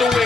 not the way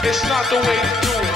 It's not the way to do it.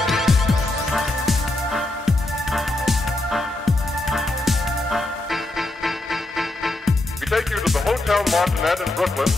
We take you to the Hotel Martinet in Brooklyn,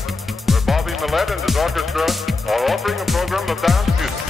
where Bobby Millett and his orchestra are offering a program of dance music.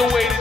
The way to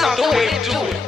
not the way to do it.